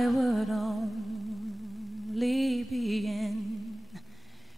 I would only be in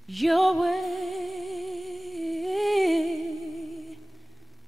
your way.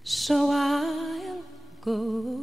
So I'll go,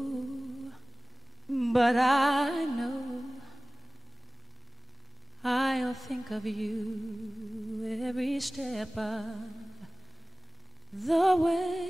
but I know I'll think of you every step of the way.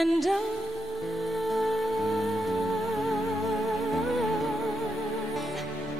And I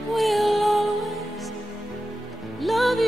will always love you.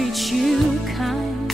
Treats you kind,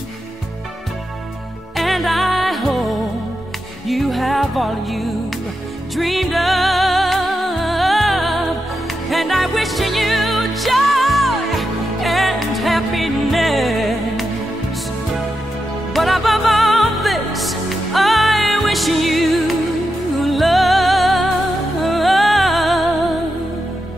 and I hope you have all you dreamed of,